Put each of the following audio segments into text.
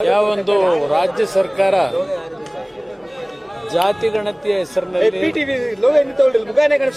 ಯಾವೊಂದು ರಾಜ್ಯ ಸರ್ಕಾರ ಜಾತಿ ಗಣತಿಯ ಹೆಸರಿನಲ್ಲಿ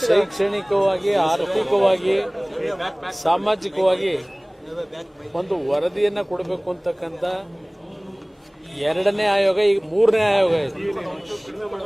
ಶೈಕ್ಷಣಿಕವಾಗಿ ಆರ್ಥಿಕವಾಗಿ ಸಾಮಾಜಿಕವಾಗಿ ಒಂದು ವರದಿಯನ್ನ ಕೊಡಬೇಕು ಅಂತಕ್ಕಂಥ ಎರಡನೇ ಆಯೋಗ ಈಗ ಮೂರನೇ ಆಯೋಗ ಇದೆ.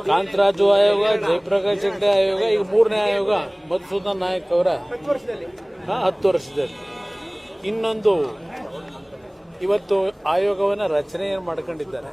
ಕಾಂತರಾಜು ಆಯೋಗ ಜಯಪ್ರಕಾಶ್ ಹೆಗ್ಡೆ ಆಯೋಗ ಈಗ ಮೂರನೇ ಆಯೋಗ ಮಧುಸೂದನ್ ನಾಯಕ್ ಅವರ. ಹತ್ತು ವರ್ಷದಲ್ಲಿ. ಇನ್ನೊಂದು ಇವತ್ತು ಆಯೋಗವನ್ನು ರಚನೆಯನ್ನು ಮಾಡ್ಕೊಂಡಿದ್ದಾರೆ?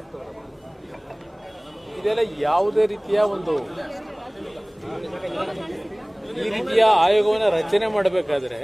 ಇದೆಲ್ಲ ಯಾವುದೇ ರೀತಿಯ ಒಂದು ಈ ರೀತಿಯ ಆಯೋಗವನ್ನು ರಚನೆ ಮಾಡಬೇಕಾದ್ರೆ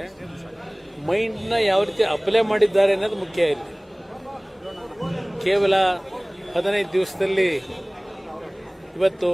ಮೈಂಡ್ನ ಯಾವ ರೀತಿ ಅಪ್ಲೈ ಮಾಡಿದ್ದಾರೆ ಅನ್ನೋದು ಮುಖ್ಯ ಇಲ್ಲಿ. ಕೇವಲ ಹದಿನೈದು ದಿವಸದಲ್ಲಿ ಇವತ್ತು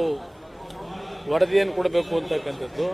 ವರದಿಯನ್ನು ಕೊಡಬೇಕು ಅಂತಕ್ಕಂಥದ್ದು.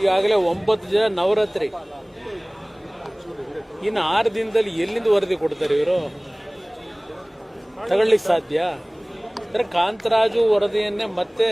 ಈಗಾಗಲೇ ಒಂಬತ್ತು ಜನ ನವರಾತ್ರಿ ಇನ್ನು ಆರು ದಿನದಲ್ಲಿ ಎಲ್ಲಿಂದ ವರದಿ ಕೊಡ್ತಾರೆ ಇವರು? ತಗೊಳ್ಳಿಕ್ಕೆ ಸಾಧ್ಯ? ಅಂದರೆ ಕಾಂತರಾಜು ವರದಿಯನ್ನೇ ಮತ್ತೆ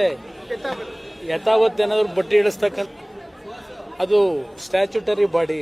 ಯಥಾವತ್ ಏನಾದರೂ ಬಟ್ಟೆ ಇಳಿಸ್ತಕ್ಕಂಥ ಅದು ಸ್ಟ್ಯಾಚ್ಯುಟರಿ ಬಾಡಿ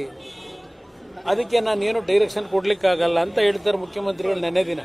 ಅದಕ್ಕೆ ನಾನೇನು ಡೈರೆಕ್ಷನ್ ಕೊಡ್ಲಿಕ್ಕಾಗಲ್ಲ ಅಂತ ಹೇಳ್ತಾರೆ ಮುಖ್ಯಮಂತ್ರಿಗಳು ನೆನೆ ದಿನ.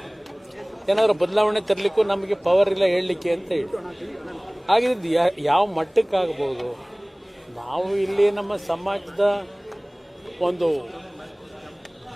ಏನಾದರೂ ಬದಲಾವಣೆ ತರಲಿಕ್ಕೂ ನಮಗೆ ಪವರ್ ಇಲ್ಲ ಹೇಳಲಿಕ್ಕೆ ಅಂತ ಹೇಳಿ. ಹಾಗಿದ್ದು ಯಾವ ಮಟ್ಟಕ್ಕಾಗಬಹುದು ನಾವು ಇಲ್ಲಿ ನಮ್ಮ ಸಮಾಜದ ಒಂದು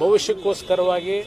ಭವಿಷ್ಯಕ್ಕೋಸ್ಕರವಾಗಿ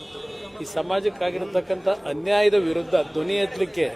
ಈ ಸಮಾಜಕ್ಕಾಗಿರತಕ್ಕಂಥ ಅನ್ಯಾಯದ ವಿರುದ್ಧ ಧ್ವನಿ ಎತ್ತಲಿಕ್ಕೆ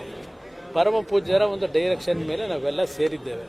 ಪರಮ ಪೂಜ್ಯರ ಒಂದು ಡೈರೆಕ್ಷನ್ ಮೇಲೆ ನಾವೆಲ್ಲ ಸೇರಿದ್ದೇವೆ.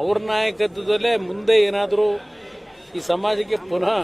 ಅವ್ರ ನಾಯಕತ್ವದಲ್ಲೇ ಮುಂದೆ ಏನಾದರೂ ಈ ಸಮಾಜಕ್ಕೆ ಪುನಃ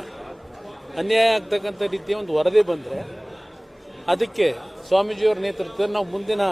ಅನ್ಯಾಯ ಆಗ್ತಕ್ಕಂಥ ರೀತಿಯ ಒಂದು ವರದಿ ಬಂದರೆ ಅದಕ್ಕೆ ಸ್ವಾಮೀಜಿಯವರ ನೇತೃತ್ವದಲ್ಲಿ ನಾವು ಮುಂದಿನ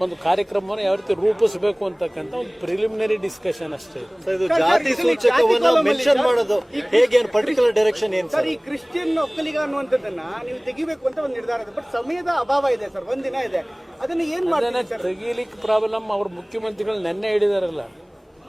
ಒಂದು ಕಾರ್ಯಕ್ರಮವನ್ನು ಯಾವ ರೀತಿ ರೂಪಿಸಬೇಕು ಅಂತಕ್ಕಂಥ ಒಂದು ಪ್ರಿಲಿಮಿನರಿ ಡಿಸ್ಕಷನ್ ಅಷ್ಟೇ. ಇದು. ಸರ್, ಇದು ಜಾತಿ ಸೂಚಕವನ್ನ ಮೆನ್ಷನ್ ಮಾಡೋದು ಹೇಗೆ ಪರ್ಟಿಕ್ಯುಲರ್ ಡೈರೆಕ್ಷನ್ ಏನು ಸರ್ ಈ ಕ್ರಿಶ್ಚಿಯನ್ ಒಕ್ಕಲಿಗ ಅನ್ನುವಂಥದ್ದನ್ನ ನೀವು ತೆಗಿಬೇಕು ಅಂತ ಒಂದು ನಿರ್ಧಾರ ಇದೆ. ಬಟ್ ಸಮಯದ ಅಭಾವ ಇದೆ ಸರ್ ಒಂದಿನ ಇದೆ. ಅದನ್ನ ಏನ್ ಮಾಡಿದ್ರೆ ಮಾಡ್ತಾರೆ ಸರ್? ತೆಗೀಲಿಕ್ಕೆ ಪ್ರಾಬ್ಲಮ್ ಅವ್ರ ಮುಖ್ಯಮಂತ್ರಿಗಳು ನೆನ್ನೆ ಹೇಳಿದಾರಲ್ಲ.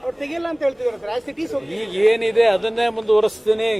ಅವ್ರು ತೆಗಿಯಲ್ಲ ಅಂತ ಹೇಳ್ತಿದ್ದಾರೆ ಸರ್ ಆಸ್ ಇಟ್ ಈಸ್ ಈಗ ಏನಿದೆ ಅದನ್ನೇ ಮುಂದುವರಿಸ್ತೀನಿ.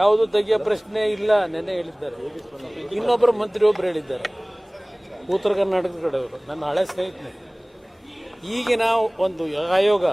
ಯಾವುದು ತೆಗಿಯೋ ಪ್ರಶ್ನೆ ಇಲ್ಲ ನೆನ್ನೆ ಹೇಳಿದ್ದಾರೆ. ಇನ್ನೊಬ್ಬರು ಮಂತ್ರಿ ಒಬ್ರು ಹೇಳಿದ್ದಾರೆ. ಉತ್ತರ ಕರ್ನಾಟಕದ ಕಡೆಯವರು ನನ್ನ ಹಳೆ ಸ್ನೇಹಿತನೇ ಈಗಿನ ಒಂದು ಆಯೋಗ